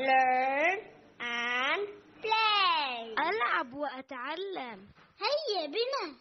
learn and play. ألعب وأتعلم هيا بنا.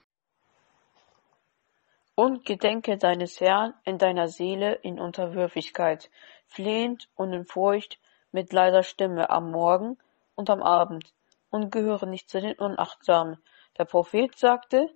Und gedenke deines Herrn in deiner Seele in Unterwürfigkeit, flehend und in Furcht mit leiser Stimme am Morgen und am Abend, und gehöre nicht zu den Unachtsamen. Der Prophet sagte,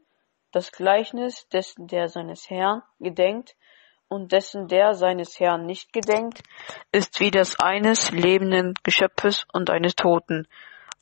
das Gleichnis dessen, der seines Herrn gedenkt und dessen, der seines Herrn nicht gedenkt, ist wie das eines lebenden Geschöpfes und eines Toten.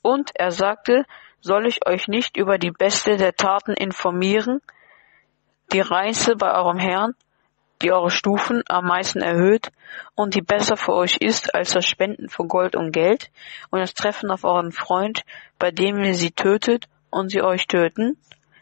Und er sagte, soll ich euch nicht über die beste der Taten informieren, die reinste bei eurem Herrn, die eure Stufen am meisten erhöht und die besser für euch ist als das Spenden von Gold und Geld und das Treffen auf euren Freund, bei dem ihr sie tötet und sie euch töten?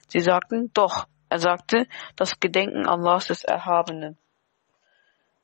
Sie sagten, doch. Er sagte, das Gedenken Allahs des Erhabenen.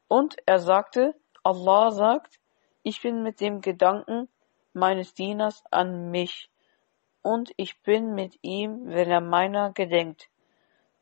Und er sagte, Allah sagt, ich bin mit dem Gedanken meines Dieners an mich, und ich bin mit ihm, wenn er meiner gedenkt.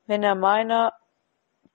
Wenn er meiner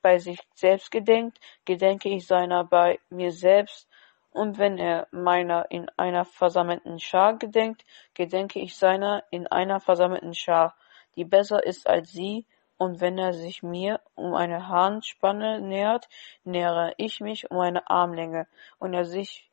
bei sich selbst gedenkt, gedenke ich seiner bei mir selbst, und wenn er meiner in einer versammelten Schar gedenkt, gedenke ich seiner in einer versammelten Schar, die besser ist als sie, und wenn er sich mir um eine Handspanne nähert, nähere ich mich um eine Armlänge, und er sich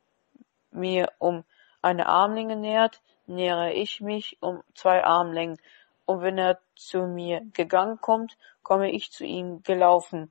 mir um eine Armlänge nähert, nähere ich mich um zwei Armlängen, und wenn er zu mir gegangen kommt, komme ich zu ihm gelaufen.